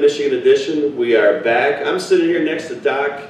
Michigan edition. We are back. I'm sitting here next to Doc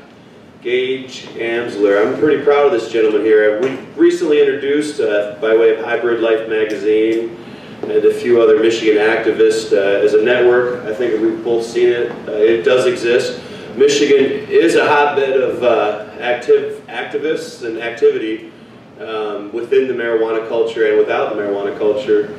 Gage Amsler. I'm pretty proud of this gentleman here. We recently introduced, uh, by way of Hybrid Life magazine, and a few other Michigan activists uh, as a network. I think we've both seen it. Uh, it does exist. Michigan is a hotbed of uh, active activists and activity um, within the marijuana culture and without the marijuana culture.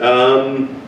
Um,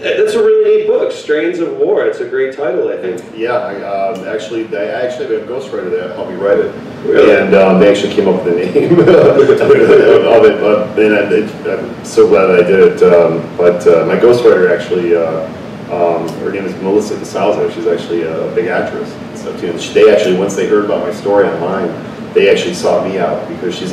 that's a really neat book, Strains of War. It's a great title, I think. Yeah, I, um, actually, they actually have a ghostwriter that helped me write it, Really? and um, they actually came up with the name of it. But and I, it, I'm so glad that I did it. Um, but uh, my ghostwriter actually, uh, um, her name is Melissa DeSalzo. She's actually a big actress and stuff too. And she, they actually, once they heard about my story online, they actually sought me out because she's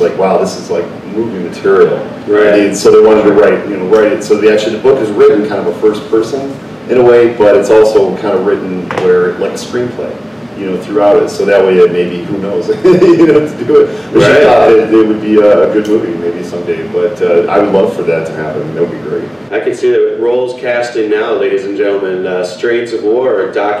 like, wow, this is like movie material. Right. So they wanted to write, you know, write it. So the actually, the book is written kind of a first person in a way, but it's also kind of written where, like a screenplay, you know, throughout it. So that way it maybe, who knows, you know, to do it. But Right. she thought it, it would be a, a good movie maybe someday, but uh, I would love for that to happen. That would be great. I can see that roles casting now, ladies and gentlemen. Uh, Strains of War, Doc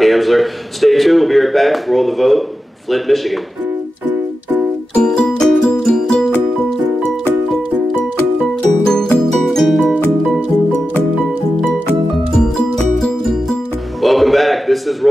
Amsler. Stay tuned. We'll be right back. Roll the vote. Flint, Michigan.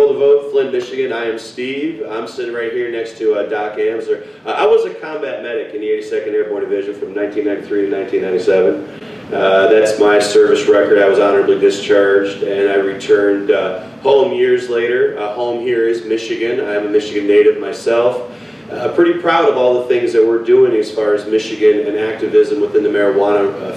Roll the Vote, Flint, Michigan. I am Steve. I'm sitting right here next to uh, Doc Amsler. Uh, I was a combat medic in the 82nd Airborne Division from 1993 to 1997. Uh, that's my service record. I was honorably discharged and I returned uh, home years later. Uh, home here is Michigan. I'm a Michigan native myself. Uh, pretty proud of all the things that we're doing as far as Michigan and activism within the marijuana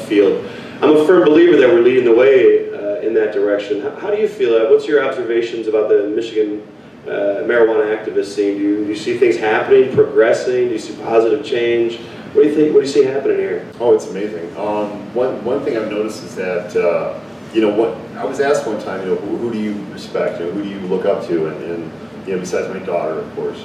field. I'm a firm believer that we're leading the way in that direction. How, how do you feel that? What's your observations about the Michigan uh, marijuana activist scene? Do you, do you see things happening, progressing? Do you see positive change? What do you think? What do you see happening here? Oh, it's amazing. Um, one one thing I've noticed is that uh, you know what I was asked one time, you know, who, who do you respect? You know, who do you look up to? And, and you know, besides my daughter, of course.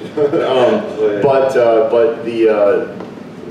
um, but uh, but the uh,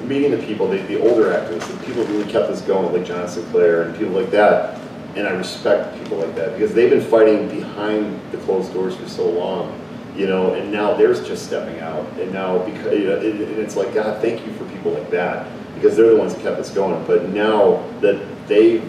meeting the people, the, the older activists, the people who really kept us going, like John Sinclair and people like that. And I respect people like that because they've been fighting behind the closed doors for so long, you know. And now they're just stepping out, and now because you know, it, and it's like God, thank you for people like that because they're the ones that kept us going. But now that they've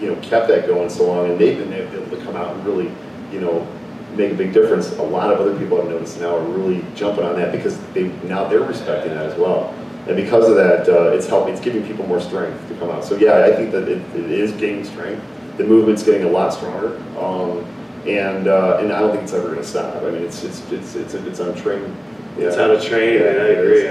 you know kept that going so long, and they've been able to come out and really, you know, make a big difference. A lot of other people I've noticed now are really jumping on that because they now they're respecting that as well. And because of that, uh, it's helping. It's giving people more strength to come out. So yeah, I think that it, it is gaining strength. The movement's getting a lot stronger, um, and uh, and I don't think it's ever going to stop. I mean, it's it's it's it's it's on train. It's on a train, Yeah, man. I agree. I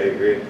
agree.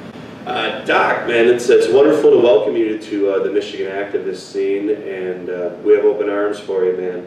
Uh, Doc, man, it's it's wonderful to welcome you to uh, the Michigan activist scene, and uh, we have open arms for you, man.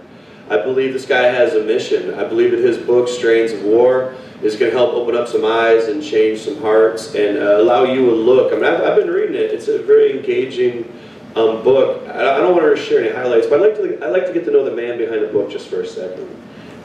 I believe this guy has a mission. I believe that his book, Strains of War, is going to help open up some eyes and change some hearts and uh, allow you a look. I mean, I've, I've been reading it. It's a very engaging um, book. I, I don't want to share any highlights, but I'd like to I'd like to get to know the man behind the book just for a second.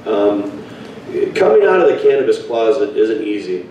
Um, coming out of the cannabis closet isn't easy.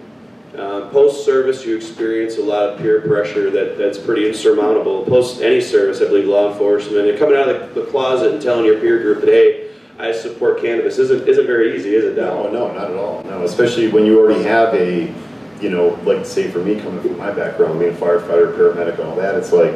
Uh, Post service, you experience a lot of peer pressure that, that's pretty insurmountable. Post any service, I believe, law enforcement, and coming out of the, the closet and telling your peer group that, hey, I support cannabis isn't, isn't very easy, is it, No, Doc? no, not at all. No, especially when you already have a, you know, like say for me coming from my background, being a firefighter, paramedic, and all that, it's like,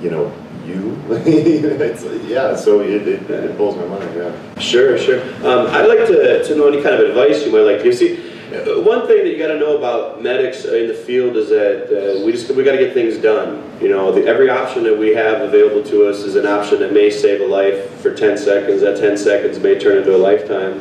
you know, you. it's yeah. So it, it, it blows my mind. Yeah. Sure, sure. Um, I'd like to, to know any kind of advice you might like to give. See, uh, one thing that you got to know about medics in the field is that uh, we just we got to get things done. You know, the, every option that we have available to us is an option that may save a life for 10 seconds. That 10 seconds may turn into a lifetime.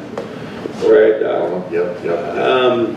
Right. Uh, Yep. Yep. um,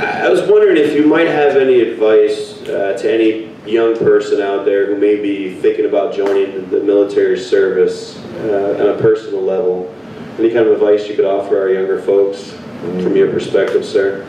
I I was wondering if you might have any advice uh, to any young person out there who may be thinking about joining the, military service uh, on a personal level. Any kind of advice you could offer our younger folks from your perspective, sir?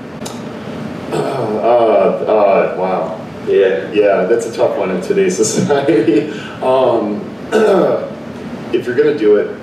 Uh, uh, wow. Yeah. Yeah, that's a tough one in today's society. um, if you're going to do it,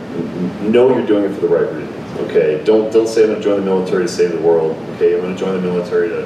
know you're doing it for the right reasons. Okay, don't don't say I'm going to join the military to save the world. Okay, I'm going to join the military to,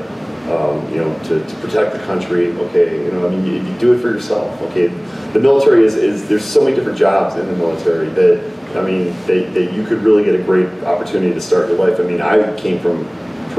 um, you know, to, to protect the country. Okay, you know, I mean, you, you do it for yourself. Okay, the military is, is there's so many different jobs in the military that I mean, that, that you could really get a great opportunity to start your life. I mean, I came from,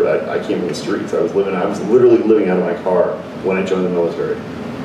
I came from the streets. I was living, I was literally living out of my car when I joined the military,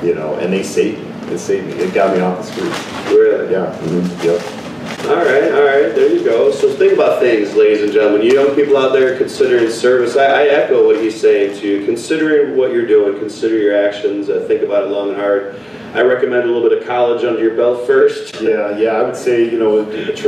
you know, and they saved me. It saved me. It got me off the streets. Really? Yeah. mhm, Yep. All right, all right, there you go. So think about things, ladies and gentlemen. You young people out there considering service, I, I echo what he's saying to you. Considering what you're doing, consider your actions, uh, think about it long and hard. I recommend a little bit of college under your belt first. Yeah, yeah, I would say, you know, it's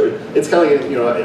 kind of like, you know,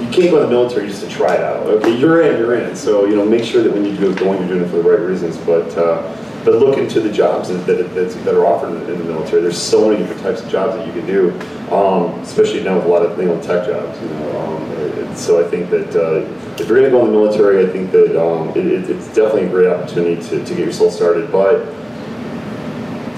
you can't go in the military just to try it out. Okay, you're in, you're in. So, you know, make sure that when you do going, you're doing it for the right reasons. But, uh, but look into the jobs that, that, that are offered in, the military. There's so many different types of jobs that you can do, um, especially now with a lot of, you know, tech jobs, you know. Um, so I think that uh, if you're going to go in the military, I think that um, it, it- it's definitely a great opportunity to, to get yourself started. But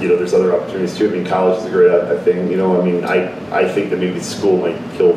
you know, there's other opportunities too. I mean, college is a great thing. You know, I mean, I, I think that maybe school might kill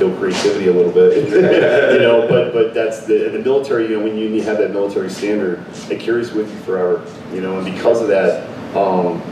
kill creativity a little bit. you know, but but that's the the military. You know, when you have that military standard, it carries with you forever. You know, and because of that, um,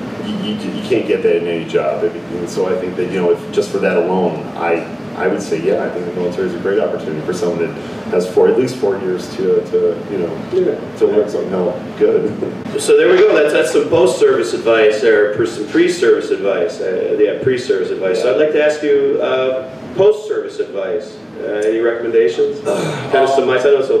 you, you, you can't get that in any job. And so I think that you know, if just for that alone, I I would say yeah, I think the military is a great opportunity for someone that has four at least four years to to you know yeah. to learn something else good. So there we go. That's that's some post-service advice there, or some pre-service advice. Uh, yeah, pre-service advice. So I'd like to ask you uh, post-service advice. Uh, any recommendations? kind of some. I know it's a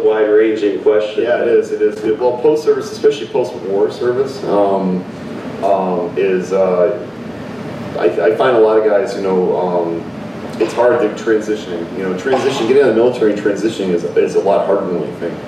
wide-ranging question. Yeah, it is. It is. Well, post service, especially post war service, um, um, is. Uh, I, I find a lot of guys, you know, um, it's hard to transitioning. You know, transition, getting out of the military and transitioning is, is a lot harder than we think.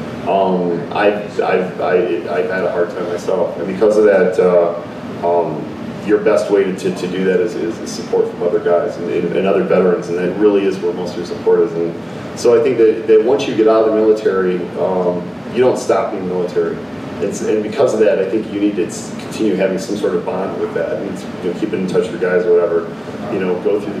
Um, I've, I've, I, I've had a hard time myself, and because of that, uh, um, your best way to, to, to do that is, is support from other guys and, and other veterans, and that really is where most of your support is. And so I think that, that once you get out of the military, um, you don't stop being military. It's, and because of that, I think you need to continue having some sort of bond with that. And you know, keep in touch with guys or whatever. You know, go through the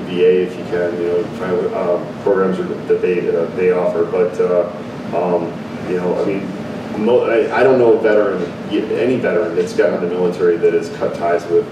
VA if you can. You know, find um, programs that they uh, they offer. But uh, um, you know, I mean, I don't know a veteran, any veteran that's gotten out of the military that has cut ties with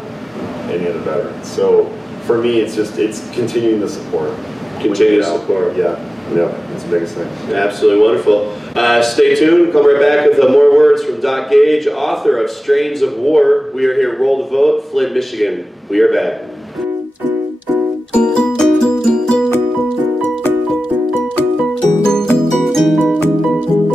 any other veteran. So for me, it's just it's continuing the support. Continue to support. Yeah, yeah, that's the biggest thing. Absolutely wonderful. Uh, stay tuned. Come right back with uh, more words from Doc Gage, author of Strains of War. We are here. Roll the vote, Flint, Michigan. We are back.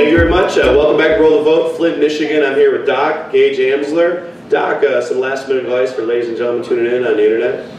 Thank you very much. Uh, welcome back to Roll the Vote, Flint, Michigan. I'm here with Doc Gage Amsler. Doc, uh, some last minute advice for ladies and gentlemen tuning in on the internet.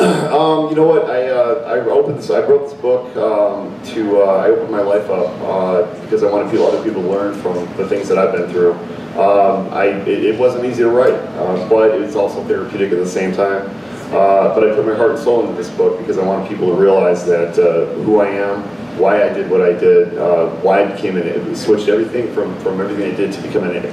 Um, you know what? I uh, I opened this. I wrote this book um, to. Uh, I opened my life up uh, because I wanted people, other people to learn from the things that I've been through. Um, I it, it wasn't easy to write, uh, but it was also therapeutic at the same time. Uh, but I put my heart and soul into this book because I want people to realize that uh, who I am, why I did what I did, uh, why I became an switched everything from from everything I did to become a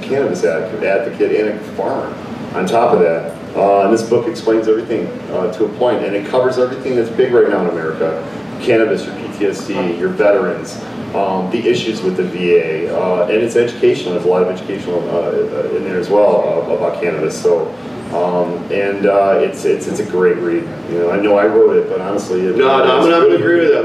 cannabis advocate, and a farmer. On top of that, uh, and this book explains everything uh, to a point, and it covers everything that's big right now in America: cannabis, your PTSD, your veterans, um, the issues with the VA, uh, and it's educational. There's a lot of educational uh, in there as well uh, about cannabis. So. Um, and uh, it's, it's it's a great read. You know, I know I wrote it, but honestly, it, No, no, I'm, I'm going to agree with them.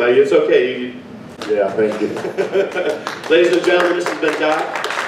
It's okay. You, Yeah, thank you. Ladies and gentlemen, this has been Doc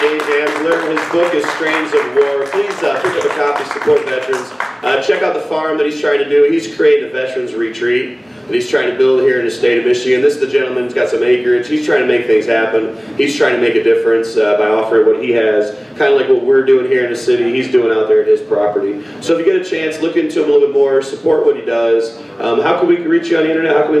Dave Amsler. His book is Strains of War. Please uh, pick up a copy, support veterans. Uh, check out the farm that he's trying to do. He's created a veterans retreat that he's trying to build here in the state of Michigan. This is the gentleman who's got some acreage. He's trying to make things happen. He's trying to make a difference uh, by offering what he has, kind of like what we're doing here in the city. He's doing out there at his property. So if you get a chance, look into him a little bit more, support what he does. Um, how can we reach you on the internet? How can we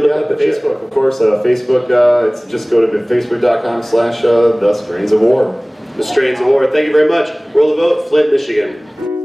look Yeah, up at you? Facebook, of course. Uh, Facebook, uh, it's just go to facebook.com slash uh, the strains of war. The Strains of War. Thank you very much. Roll the vote, Flint, Michigan.